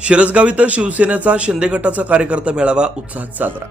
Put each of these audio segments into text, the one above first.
शिरसगाव इथं शिवसेनेचा शिंदे गटाचा कार्यकर्ता मेळावा उत्साहात साजरा.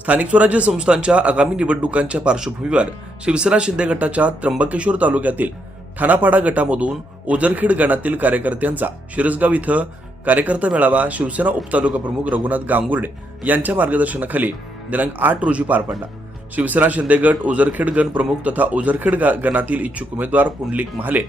स्थानिक स्वराज्य संस्थांच्या आगामी निवडणुकांच्या पार्श्वभूमीवर शिवसेना शिंदे गटाच्या त्र्यंबकेश्वर तालुक्यातील ठाणापाडा गटामधून ओझरखेड गणातील कार्यकर्त्यांचा शिरसगाव इथं कार्यकर्ता मेळावा शिवसेना उपतालुका प्रमुख रघुनाथ गांगुर्डे यांच्या मार्गदर्शनाखाली दिनांक आठ रोजी पार पडला. शिवसेना शिंदे गट ओझरखेड गण प्रमुख तथा ओझरखेड गणातील इच्छुक उमेदवार पुंडलिक महाले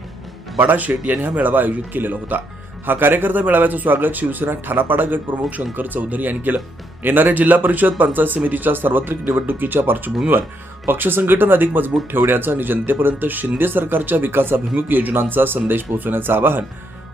बडाशेट यांनी हा मेळावा आयोजित केलेला होता. हा कार्यकर्ता मेळाव्याचं स्वागत शिवसेना ठाणापाडा गट प्रमुख शंकर चौधरी यांनी केलं. येणाऱ्या जिल्हा परिषद पंचायत समितीच्या सार्वत्रिक निवडणुकीच्या पार्श्वभूमीवर पक्ष संघटन अधिक मजबूत ठेवण्याचा आणि जनतेपर्यंत शिंदे सरकारच्या विकासाभिमुख योजनांचा संदेश पोहोचवण्याचं आवाहन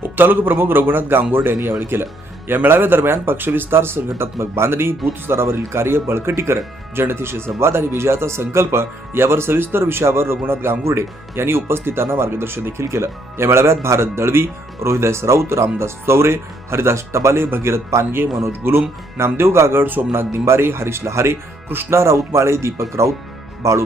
उपतालुका प्रमुख रघुनाथ गांगोर्डे यांनी यावेळी केलं. या मेळाव्यादरम्यान पक्षविस्तार संघटनात्मक बांधणी बूथ स्तरावरील कार्य बळकटीकरण जनतेशी संवाद आणि विजयाचा संकल्प यावर सविस्तर विषयावर रघुनाथ गांगुर्डे यांनी उपस्थितांना मार्गदर्शन देखील केलं. या मेळाव्यात भारत दळवी रोहिदास राऊत रामदास चौरे हरिदास टबाले भगीरथ पानगे मनोज गुलुम नामदेव गागड सोमनाथ निंबारे हरीश लहारे कृष्णा राऊतमाळे दीपक राऊत बाळू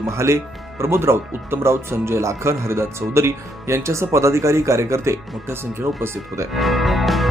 महाले प्रमोद राऊत उत्तम राऊत संजय लाखन हरिदास चौधरी यांच्यासह पदाधिकारी कार्यकर्ते मोठ्या संख्येने उपस्थित होते.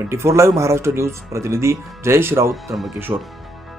Twenty four live Maharashtra news प्रतिनिधी जयेश राऊत त्र्यंबकेश्वर.